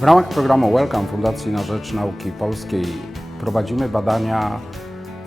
W ramach programu Welcome Fundacji na Rzecz Nauki Polskiej prowadzimy badania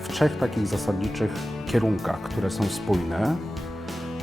w trzech takich zasadniczych kierunkach, które są spójne.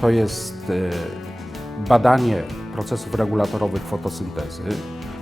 To jest e, badanie procesów regulatorowych fotosyntezy,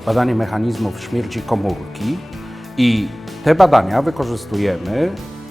badanie mechanizmów śmierci komórki i te badania wykorzystujemy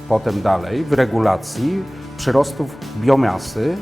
potem dalej w regulacji przyrostów biomasy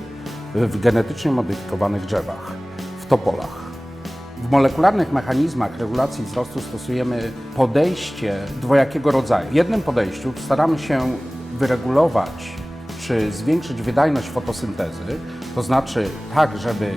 w genetycznie modyfikowanych drzewach, w topolach. W molekularnych mechanizmach regulacji wzrostu stosujemy podejście dwojakiego rodzaju. W jednym podejściu staramy się wyregulować czy zwiększyć wydajność fotosyntezy, to znaczy tak, żeby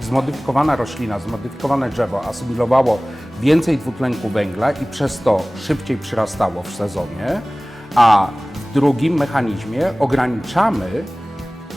zmodyfikowana roślina, zmodyfikowane drzewo asymilowało więcej dwutlenku węgla i przez to szybciej przyrastało w sezonie, a w drugim mechanizmie ograniczamy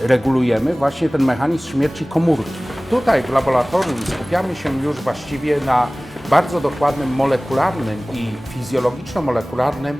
regulujemy właśnie ten mechanizm śmierci komórki. Tutaj w laboratorium skupiamy się już właściwie na bardzo dokładnym molekularnym i fizjologiczno-molekularnym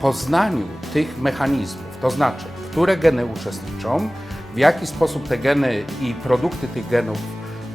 poznaniu tych mechanizmów, to znaczy, które geny uczestniczą, w jaki sposób te geny i produkty tych genów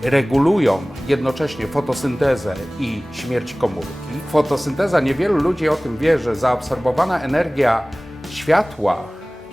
regulują jednocześnie fotosyntezę i śmierć komórki. Fotosynteza, niewielu ludzi o tym wie, że zaabsorbowana energia światła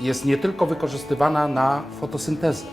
jest nie tylko wykorzystywana na fotosyntezę.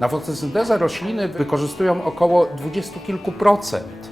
Na fotosyntezę rośliny wykorzystują około dwudziestu kilku procent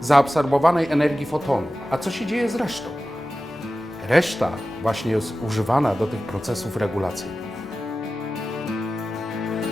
zaabsorbowanej energii fotonu. A co się dzieje z resztą? Reszta właśnie jest używana do tych procesów regulacyjnych.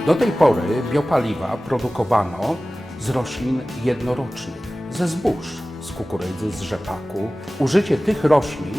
Do tej pory biopaliwa produkowano z roślin jednorocznych, ze zbóż, z kukurydzy, z rzepaku. Użycie tych roślin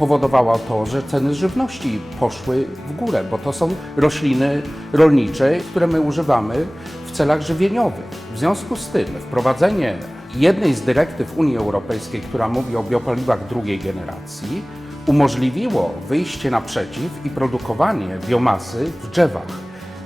powodowało to, że ceny żywności poszły w górę, bo to są rośliny rolnicze, które my używamy w celach żywieniowych. W związku z tym wprowadzenie jednej z dyrektyw Unii Europejskiej, która mówi o biopaliwach drugiej generacji, umożliwiło wyjście naprzeciw i produkowanie biomasy w drzewach,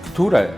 które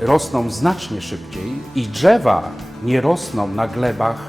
rosną znacznie szybciej i drzewa nie rosną na glebach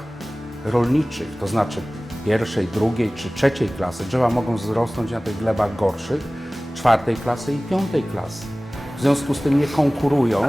rolniczych, to znaczy pierwszej, drugiej czy trzeciej klasy. Drzewa mogą wzrosnąć na tych glebach gorszych, czwartej klasy i piątej klasy. W związku z tym nie konkurują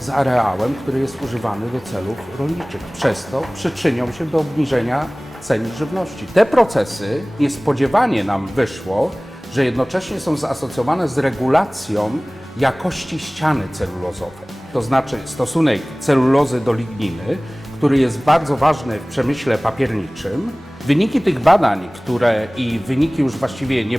z areałem, który jest używany do celów rolniczych. Przez to przyczynią się do obniżenia cen żywności. Te procesy niespodziewanie nam wyszło, że jednocześnie są zaasocjowane z regulacją jakości ściany celulozowej. To znaczy stosunek celulozy do ligniny, który jest bardzo ważny w przemyśle papierniczym. Wyniki tych badań, które i wyniki już właściwie nie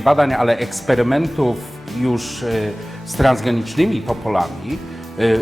badań, ale eksperymentów już y, z transgenicznymi topolami y,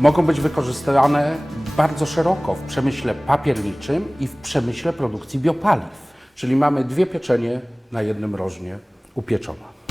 mogą być wykorzystywane bardzo szeroko w przemyśle papierniczym i w przemyśle produkcji biopaliw. Czyli mamy dwie pieczenie na jednym rożnie upieczone.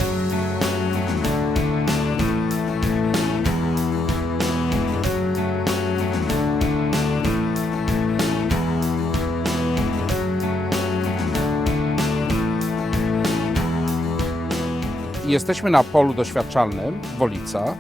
Jesteśmy na polu doświadczalnym Wolica,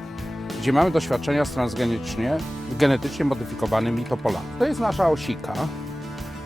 gdzie mamy doświadczenia z transgenicznie, genetycznie modyfikowanymi topolami. To jest nasza osika,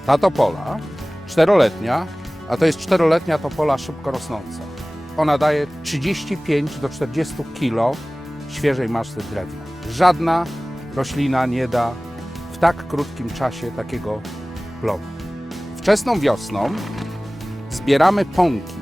ta topola, czteroletnia, a to jest czteroletnia topola szybko rosnąca. Ona daje 35 do 40 kg świeżej masy drewna. Żadna roślina nie da w tak krótkim czasie takiego plodu. Wczesną wiosną zbieramy pąki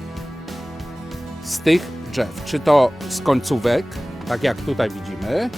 z tych drzew, czy to z końcówek, tak jak tutaj widzimy,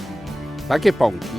takie pąki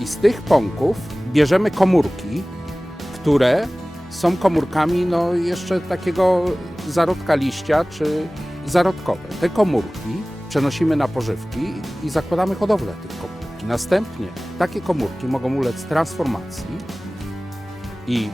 i z tych pąków bierzemy komórki, które są komórkami no jeszcze takiego zarodka liścia czy zarodkowe. Te komórki przenosimy na pożywki i zakładamy hodowlę tych komórki. Następnie takie komórki mogą ulec transformacji i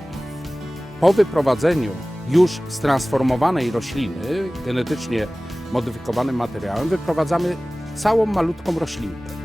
po wyprowadzeniu już stransformowanej rośliny genetycznie modyfikowanym materiałem wyprowadzamy całą malutką roślinkę.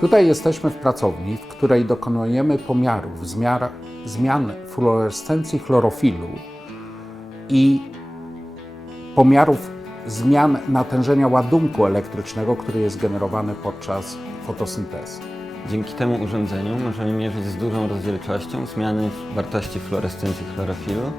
Tutaj jesteśmy w pracowni, w której dokonujemy pomiarów zmiar, zmian fluorescencji chlorofilu i pomiarów zmian natężenia ładunku elektrycznego, który jest generowany podczas fotosyntezy. Dzięki temu urządzeniu możemy mierzyć z dużą rozdzielczością zmiany w wartości fluorescencji chlorofilu,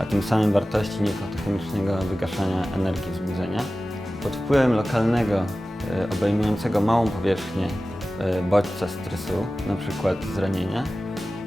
a tym samym wartości niefotochemicznego wygaszania energii wzbudzenia. Pod wpływem lokalnego, e, obejmującego małą powierzchnię e, bodźca stresu, np. zranienia,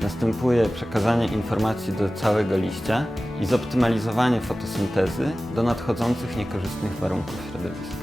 następuje przekazanie informacji do całego liścia i zoptymalizowanie fotosyntezy do nadchodzących niekorzystnych warunków środowiska.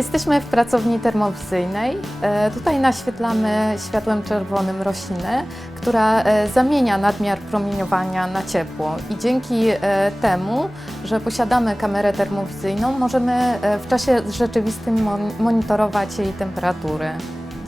Jesteśmy w pracowni termowizyjnej. E, Tutaj naświetlamy światłem czerwonym roślinę, która e, zamienia nadmiar promieniowania na ciepło. I dzięki e, temu, że posiadamy kamerę termowizyjną, możemy w czasie rzeczywistym mon- monitorować jej temperaturę.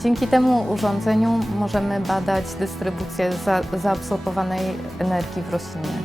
Dzięki temu urządzeniu możemy badać dystrybucję za- zaabsorbowanej energii w roślinie.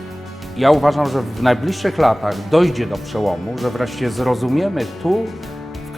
Ja uważam, że w najbliższych latach dojdzie do przełomu, że wreszcie zrozumiemy tu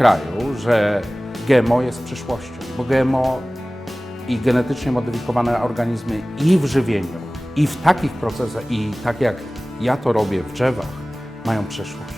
kraju, że GMO jest przyszłością, bo GMO i genetycznie modyfikowane organizmy i w żywieniu, i w takich procesach, i tak jak ja to robię w drzewach, mają przyszłość.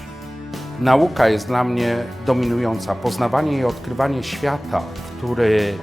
Nauka jest dla mnie dominująca. Poznawanie i odkrywanie świata, który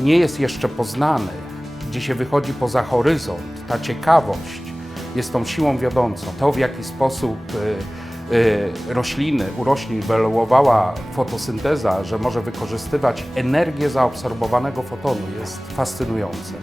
nie jest jeszcze poznany, gdzie się wychodzi poza horyzont, ta ciekawość jest tą siłą wiodącą. To, w jaki sposób y, rośliny, u roślin wyewoluowała fotosynteza, że może wykorzystywać energię zaabsorbowanego fotonu, jest fascynujące.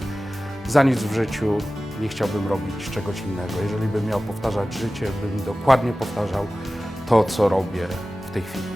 Za nic w życiu nie chciałbym robić czegoś innego. Jeżeli bym miał powtarzać życie, bym dokładnie powtarzał to, co robię w tej chwili.